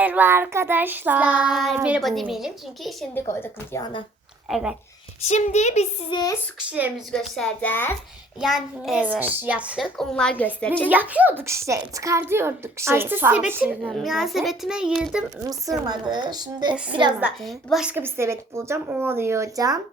Merhaba arkadaşlar. Merhaba demeyelim çünkü şimdi koyduk videonu. Evet. Şimdi biz size su kuşlarımızı göstereceğiz. Yani ne Evet. evet. yaptık onlar Biz göstereceğiz. yapıyorduk işte. Çıkartıyorduk şey. Artık sebetim, yani sebetime yırdım sığmadı. Şimdi E, biraz da başka bir sebet bulacağım. Onu alacağım.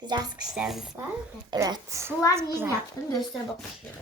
Güzel sıkışlarımız var. Evet. Bunlar yeni yaptım. Göster bakayım.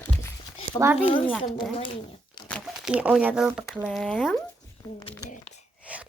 Bunlar da yeni yaptım. İyi oynadık bakalım. Evet.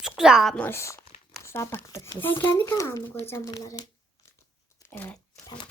Çok güzelmiş. Güzel baktık biz. Sen kendi kanalına koyacağım bunları. Evet. Tamam.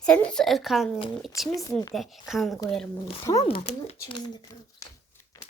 Senin de kanalın içimizin de kanalına koyarım bunu. Tamam mı? Bunu içimizin de kanalı.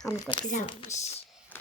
Tamam. Güzel. Olmuş.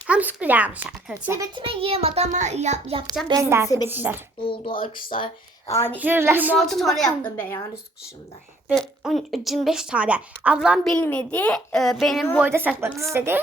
Hem güzelmiş arkadaşlar. Sepetime yiyemedi ama ya- yapacağım. Ben de arkadaşlar. oldu arkadaşlar. Yani Şöyle 26 şuna tane yaptım ben yani sıkışımda. Ben 10 25 tane. Ablam bilmedi. e, Benim Bunu- boyda satmak bunu- istedi.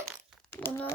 Bunu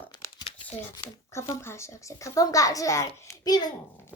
şey yaptım. Kafam karşı arkadaşlar. Kafam karşı yani. Bilmem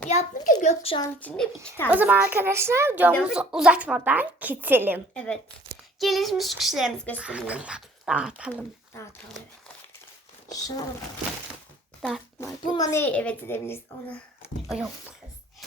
yaptım ki gökkuşağının içinde iki tane. O zaman arkadaşlar videomuzu uzatmadan keselim. Evet. Şu kuşlarımızı gösterelim. Dağıtalım. Dağıtalım evet. Şuna. Dağıtma. Bununla neyi evet edebiliriz ona. Ay, Yok.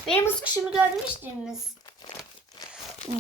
Benim ıs kuşumu gördünüz mü?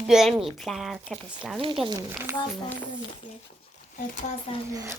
Görmeyipler arkadaşlar. Görmeyipler. Evet bazen görmediler.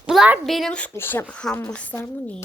Bunlar benim kuşum. Hammaslar bu ne?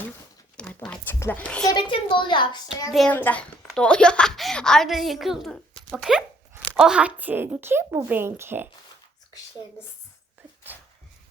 Ay bu açıkla. Sebetim doluyor. Yani Benim de doğuyor. Arda yıkıldı. Bakın. O Hatice'ninki bu benimki. kuşlarımız.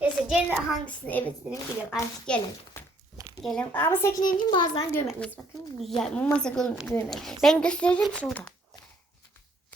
Neyse gelin hangisini evet edelim gidelim. Artık gelin. Gelin. Ama Sekine'nin bazen görmediniz. Bakın güzel. Masa görmediniz. Ben göstereceğim şurada.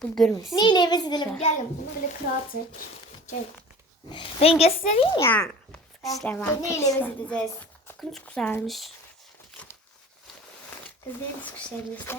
Bu görmesin. Neyle evet edelim? Gelin. Bunu böyle kıraatı. Gel. Ben göstereyim ya. İşte var. Neyle? Bakın çok güzelmiş. Kızlarımız kuşlarımızda.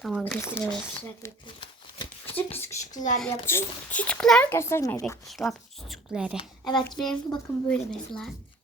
Tamam Küçük gösteriyoruz. kuşlar yapıyoruz. Küçük küçük kuşlar yapıyoruz. Küçükler göstermedik. Bak küçükleri. Evet benimki bakın böyle mesela.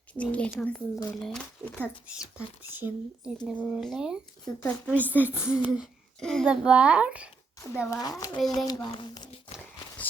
Küçüklerimiz. Böyle. Tatlış tatlışın. Bir de böyle. Su tatlış saçın. Bu da var. Bu da var. Ve renk var.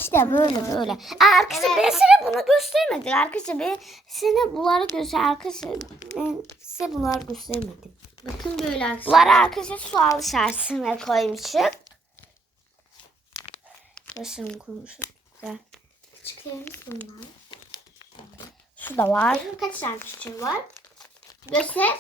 İşte böyle böyle. Aa, Arkadaşlar Evet. ben sana bunu göstermedim. Arkadaşlar ben sana bunları göster. Arkadaşlar ben size bunları göstermedim. Bakın böyle arkadaşlar. Bunları arkadaşlar su alışarsına koymuşum. Başını koymuşum. Güzel. Küçüklerimiz bunlar. Su da var. Benim kaç tane küçüğüm var? Göster.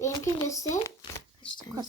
Benimki göster. Kaç tane? kadar.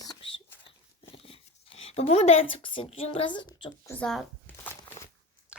Bunu ben çok seviyorum. Burası çok güzel.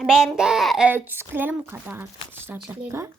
Benim de e, küçüklerim bu kadar arkadaşlar. Bir dakika.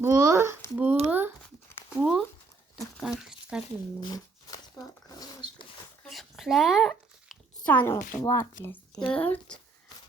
Bu, bu, bu. Dakika çıkarayım bunu. Bir tane oldu. Bu atletti. Dört.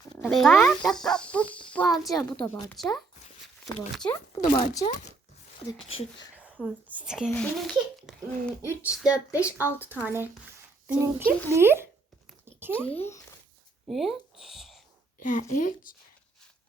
Dakika, bir dakika. Bu balca, bu da balca. Bu balca, bu da balca. Bu da küçük. Hı. Benimki ım, üç, dört, beş, altı tane. Benimki bir, iki, İki, üç, ha, üç,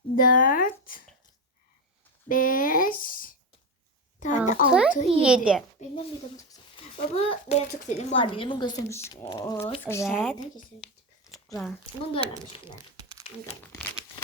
dört, beş, tane de altı, altı, yedi. yedi. Benim de çok güzel. Baba ben çok. Bu arada göstermiş. Evet. Güzel. Güzel. Bunu. Bunu görmedim.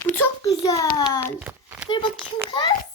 Bu çok güzel. Dur bakayım kız.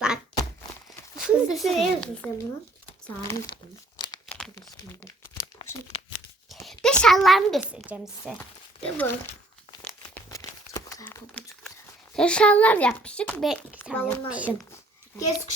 Bak. Şimdi göstereyim misin sen bunu? Sarı Bir de şallarımı göstereceğim size. Değil mi? Çok güzel baba çok Ben şallar yapmıştık ve iki tane Balonlar. yapmışım. Gez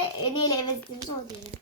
e, neyle evettiğimizi o diyelim.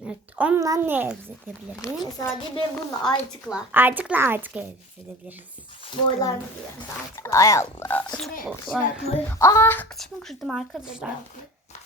Evet. Onunla ne elde edebilirim? Mesela diye ben bununla aytıkla. Artıkla artık elde edebiliriz. Boylarını biraz aytıkla. Ay Allah. Şimdi Çok şöyle koy. Ah kıçımı kırdım arkadaşlar.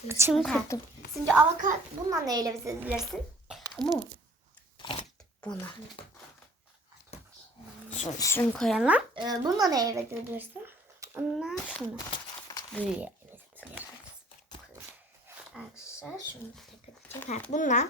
Kıçımı kırdım. Şimdi avokat bununla neyle evetebilirsin? Evet buna. Şunu, şunu koyalım. Ee, bununla neyle evetebilirsin? Ondan şunu. Büyüye. Arkadaşlar şunu edeceğim. Ha, bununla.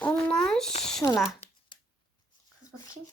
Ondan şuna. Kız bakayım.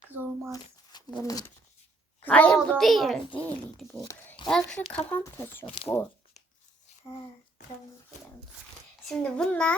Kız olmaz. Bunu. Kız Hayır oldu, bu değil. olmaz. Değildi bu. Ya şu kafam taşıyor bu. Ha, tamam. Şimdi bununla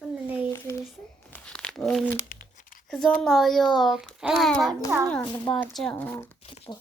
bununla neyle evetebilirsin? Bu. Kız onunla yok. Ee, Ee, vardı ya. bilmiyorum, bacağı. Bu.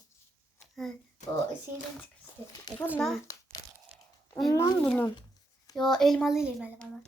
Ha, o şeyden çıkmıştı. Bununla. Ondan bunun. Yo elmalı elmalı bana.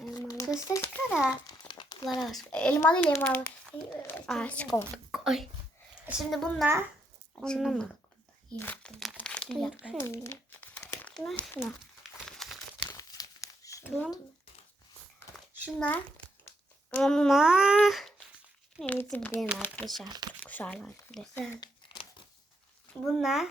Elmalı. Göstersene. Bunlara bak. Elmalı elmalı. Ağaç olduk. Ay. Şimdi bunlar. Onunla mı? Şuna şuna. Şuna. Şunlar. Ama evet bilirim arkadaşlar. Çok güzel Bunlar.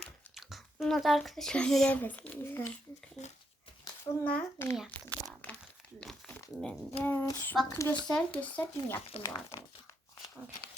Bunlar da arkadaşlar. Şöyle Bunlar. Ne yaptım bu arada? Ben de Bakın göster göster. Dün yaptım bu arada.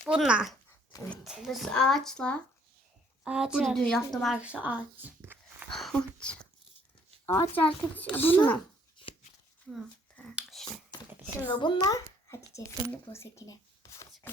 Bunlar. Evet. Biz ağaçla. Ağaç Bunu dün yaptım arkadaşlar ağaç. Ağaç. Ağaç arkadaşlar. Bunu. Hı. Şimdi bunlar. Hatice sen de bu sekine.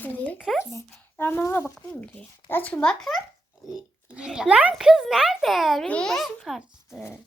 Şimdi kız. Ben bana bakayım diye. Aşkım bakın. Lan kız nerede? Benim Ne? başım karıştı.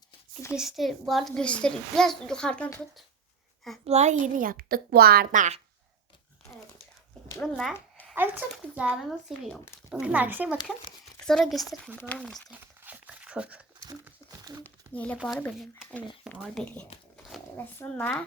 Göster. Bu arada göstereyim. Biraz yukarıdan tut. Bunlar yeni yaptık bu arada. Evet. Bunlar. Ay çok güzel. Ben bunu seviyorum. Bakın arkadaşlar bakın. Sonra göstereyim. Bana göster. Çok. Neyle bağlı benim. Evet var belli. Evet bunlar.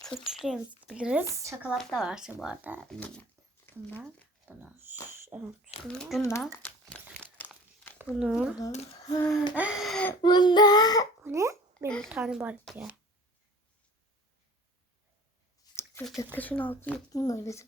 Çok biliriz. Şokolat da var bu arada. Bunlar. Bunlar. Evet. Şunu. Bunlar. Bunu. Bunlar. Bu ne? Benim bir tane var ya. Çok dakika şunu altı yok. Bunlar bizim.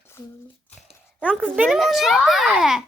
Lan kız benim o nerede?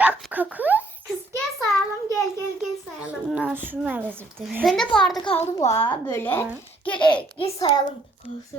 Bak koku. Kız gel sayalım. Gel gel gel sayalım. Şundan şunu evet bir Ben de bu arada kaldı bu ha böyle. Ha. Gel e, gel sayalım.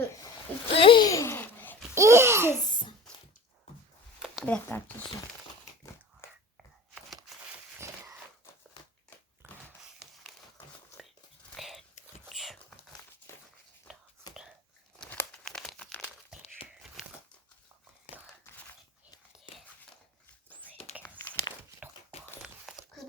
Bir dakika arkadaşlar.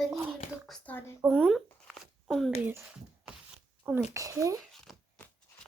Bende 29 tane. 10,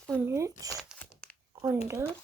11, 12,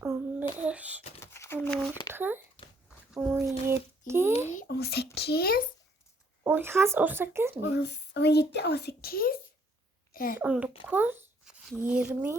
13, 14, 15, 16, 17, 18. o has 18 mi? 17, 18. Evet. 19, 20,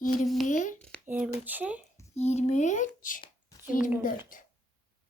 20, 22, 23, 24. 24.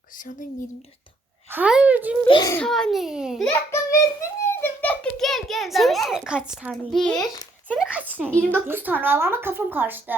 Kız senden 24 tane. Hayır dün bir tane. Bir dakika ben dinledim. Bir dakika gel gel. Senin kaç tane? Bir. Senin kaç tane? 29 tane var ama kafam karıştı.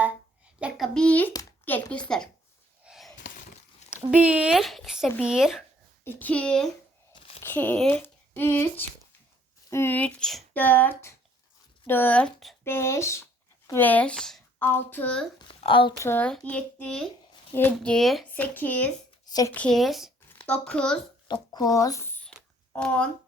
Bir dakika bir. Gel göster. 1, işte 1, 2, 2, 3, 3, 4, 4, 5, 5, 6, 6, 7, 7, 8, 8, 9, 9,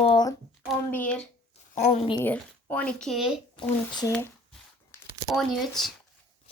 10, 10, 11,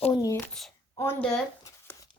11, 12, 12,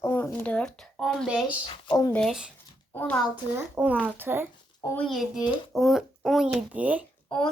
13, 13, 14, 14, 15, 15,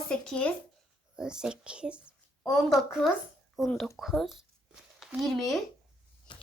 16, 16, 17, 10, 17, 18, 18, 19, 19, 20, 20,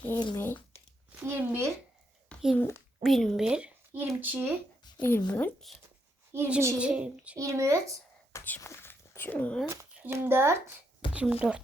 21, 20, 21, 22, 23, 22, 23, 23, 24, 24.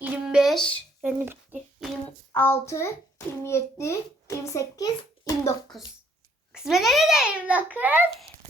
25, Ben bitti. 26, 27, 28, 29. Kız ben nerede 29?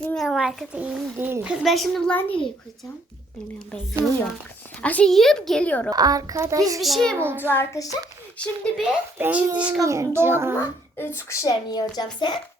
Bilmiyorum arkadaşlar iyi değil. Kız ben şimdi bunları nereye koyacağım? Bilmiyorum ben yiyorum. Aslında yiyip geliyorum. Arkadaşlar. Biz bir şey bulacağız arkadaşlar. Şimdi bir Ben şimdi yemeyeceğim. dolabına üç kuşlarını yiyeceğim. Sen?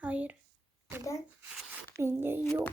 Hayır. Neden? Bende yok.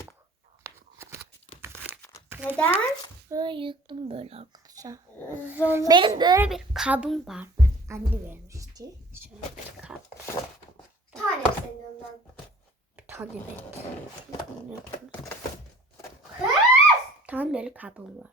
Neden? Böyle yıktım böyle arkadaşlar. Zorla. Benim böyle bir kabım var. Anne vermişti. Şöyle bir kap. tane mi senin ondan? Bir tane ben. Kız! Tam böyle kabım var.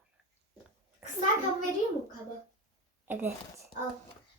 Kız sen kabı vereyim mi bu kabı? Evet. Al.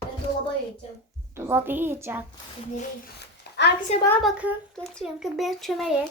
Ben dolaba yiyeceğim. Dolabı yiyeceğim. Vereyim. Arkadaşlar bana bakın. Getiriyorum ki ben çömeğe.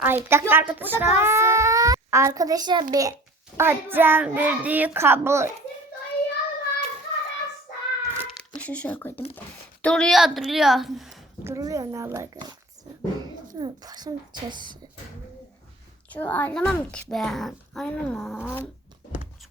Ay bir dakika Yok, arkadaşlar. Arkadaşlar bir Acem verdiği kabı. Şu şöyle koydum. Duruyor duruyor. Duruyor ne alakası. Hı, Başım çesi. Şu ağlamam ki ben. Ağlamam.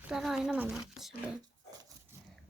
Kızlar oynamam şimdi.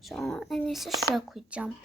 Şu an en iyisi şuraya koyacağım.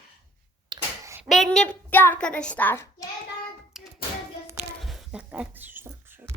Benim de bitti arkadaşlar. Gel ben göster. Bir dakika şurada şurada.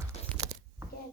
Gel.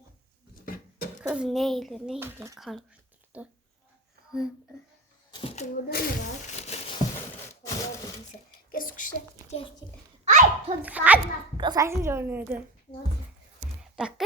Kız neydi neydi karıştırdı. Burada ne var? Neyse. Gel sıkıştı. Gel gel. Ay! Sakin ol. Saçın görünüyordu. Nasıl?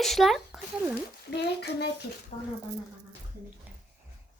Şuraya koyalım. Bir kömek et. Bana bana bana kömek.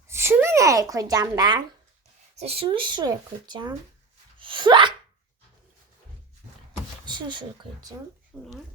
Şunu nereye koyacağım ben? İşte şunu şuraya koyacağım. Şura. Şunu şuraya koyacağım. Şunu.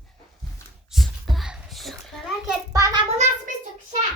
Şurada. Şurada. Merak et bana bu nasıl bir sıkışa?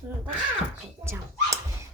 Şunu da koyacağım.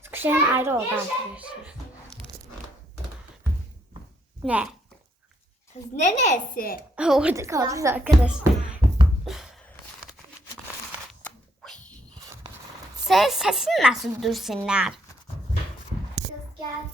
Sıkışlarım ayrı oldu arkadaşlar. Ne? Kız neresi? Orada kaldı arkadaşlar. Sen sesin nasıl dursunlar? Kız gel.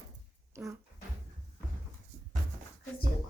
Hı.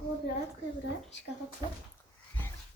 Koy. Şkafa koy.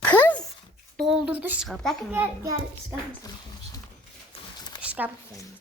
Kız doldurdu şkap. Dakika gel gel. Şkafa sana Şkap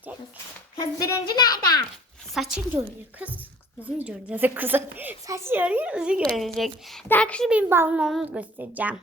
koyacak. Kız birinci nerede? Saçın görünüyor kız. Uzun görünecek kız. Saçı görünüyor uzun görünecek. Ben arkadaşlar benim balonlarımı göstereceğim.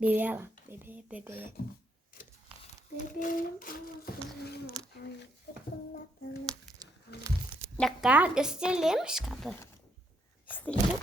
Bebeğe bak. Bebeğe bebeğe. Bebeğim. Dakika gösterelim şkapı. Gösterelim.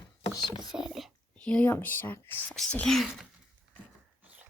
Şöyle. Yiyormuş arkadaşlar.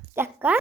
Bir dakika.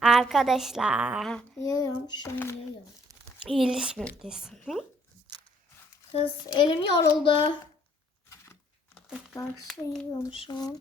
Arkadaşlar. Yiyorum şunu yiyorum. İyileşmiyorsun. Hı? Kız elim yoruldu. Bak şey yiyorum şu an.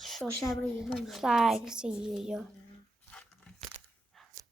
Şu şabra yiyorum. Arkadaşlar yiyor.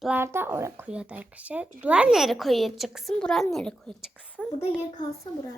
Bunlar da oraya koyuyor arkadaşlar. Bunlar nereye koyacaksın? Buran nereye koyacaksın? Burada yer kalsa bura.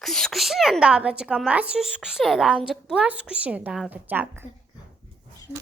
Kız squishy'lerini dağıtacak ama. Şu squishy'leri dağıtacak. Bunlar squishy'leri dağıtacak.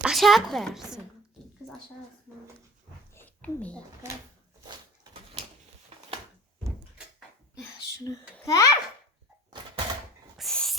Aşağı koyarsın. Kız aşağı asma. Şunu. Kız.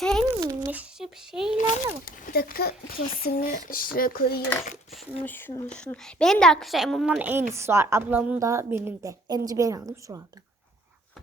Sen meşre bir şeylerle bak. Bir dakika kesini şuraya koyuyorum. Şunu şunu şunu. Benim de arkadaşlar Emom'dan en iyisi var. Ablamın da benim de. Emci ben aldım şu anda.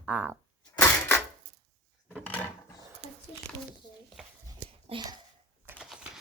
Al.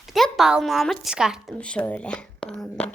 Bir de balmağımı çıkarttım şöyle. Balmağım.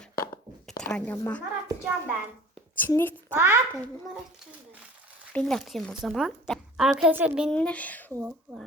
Bir tane ama. Bunları atacağım ben. Şimdi Bak bunları atacağım ben. ben de atayım o zaman. Arkadaşlar benim de şu var.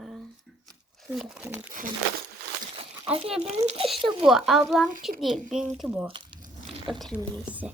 Atayım. Arkadaşlar benimki işte bu. Ablamki değil. Benimki bu. Öterim neyse.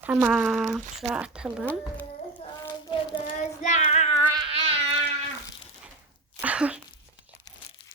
Tamam. Şuraya atalım.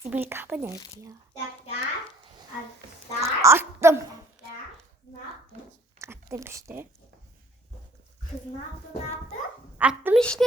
Sibil kapı nerede ya? dakika. Arkadaşlar. Attım. dakika. Ne yaptın? Attım işte. Kız ne yaptı ne yaptı? Attım işte.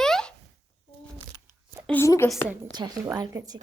Yüzünü gösterdim çünkü bu arkadaşlar.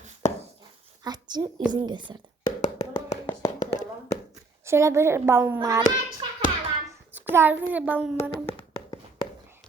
Haccın yüzünü gösterdim. Şöyle bir balon var. Güzel arkadaşlar balonlarım.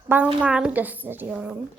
Balonlarımı gösteriyorum.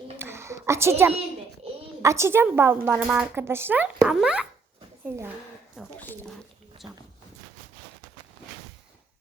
Açacağım. Açacağım balonlarımı arkadaşlar ama Selam. Yok işte açacağım.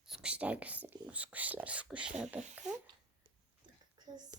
Sıkışlar göstereyim. Sıkışlar sıkışlar bakın. Kız.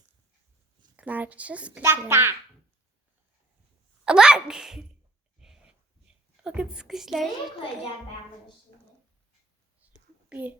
Bir sıkışlar. dakika. Bak. Bakın sıkışlar. Nereye koyacağım ben bunu şimdi? Bir.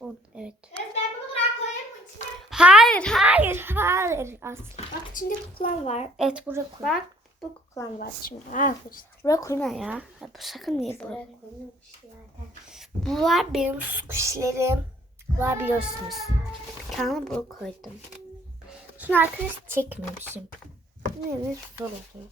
On, evet. Kız ben bunu buraya koyayım mı içine? Hayır, hayır, hayır. Asla. Bak içinde kuklam var. Evet, buraya koy. Bak bu kuklam var şimdi. Hayır, buraya koyma ya. ya bu sakın niye buraya? Buraya koyulmuş zaten. Bunlar benim kuşlarım. Bunlar biliyorsunuz. Bir tane bunu koydum. Şunu arkadaş çekmemişim. Ne ne zor oldu.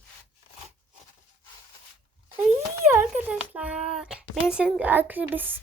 Ay arkadaşlar. Ben senin arkadaşlar biz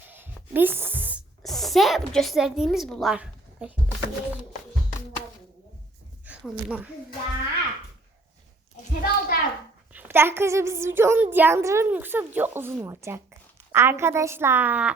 biz size gösterdiğimiz bunlar. Ay, şunlar. Arkadaşlar biz videonu yandıralım yoksa video uzun olacak. Arkadaşlar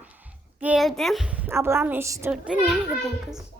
geldim. Ablam yaştırdı. Nereye gidiyorsun kız?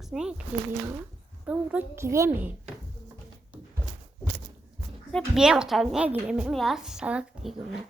Kız nereye gidiyorsun ya? Ben buraya giremeyim. Kız bir yere otel niye giremeyim ya? Salak diye görünüyor.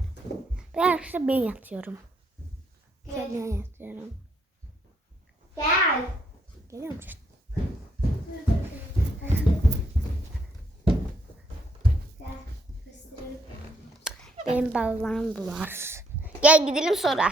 Ben arkadaşlar ben yatıyorum. Ben yatıyorum. Gel. Geliyor musun? Gel. Benim ballarım bu var. Gel gidelim sonra.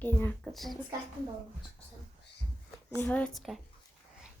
Gelin arkadaşlar. Ben çıkarttım balonu. Evet gel.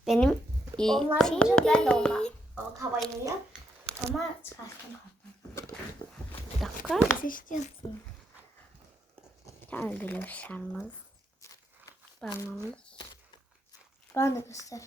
Benim iyi. Onlar güzel ben de onlar. O tavayı yap. Ama çıkarttım Bir dakika. Nasıl istiyorsun? Tane böyle bir şarmız. Balmamız. Bana da göster.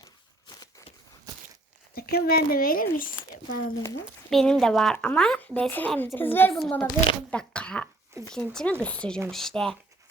Bakın ben de böyle bir şey balonum var. Benim de var ama Besin emzimi Kız ver bunu bana ver. Bir dakika. İlgincimi gösteriyorum işte.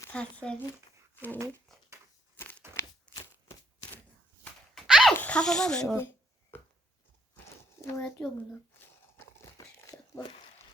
Tatlıyı. Evet. Kafama değdi. Ne yapıyor bunu?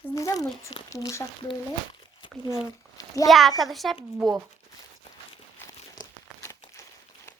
Neden bu çok yumuşak böyle? Bilmiyorum. Ya arkadaşlar bu.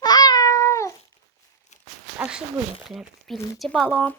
Aa! Akşam bu yapıyor. Birinci balon.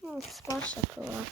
Hmm, spor yapıyorlar.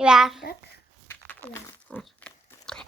Ver. Bak.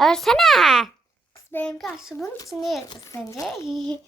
Versene. Benimki aşkımın içinde yatır sence?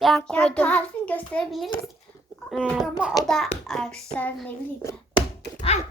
Ben ya koydum. tarifini gösterebiliriz. Evet. Ama o da arkadaşlar ne bileyim. Ay.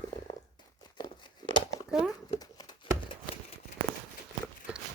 Hı?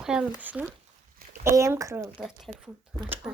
Koyalım şunu. Elim kırıldı telefon.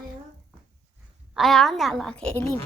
Ayağı. Ayağın ne alaka? Elim.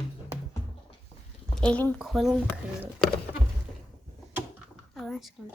Elim kolum kırıldı. Allah aşkına.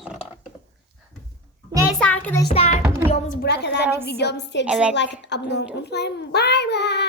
Neyse arkadaşlar videomuz buraya kadar. olsun. sevdiyseniz Evet. like abone olmayı unutmayın. Bye bye.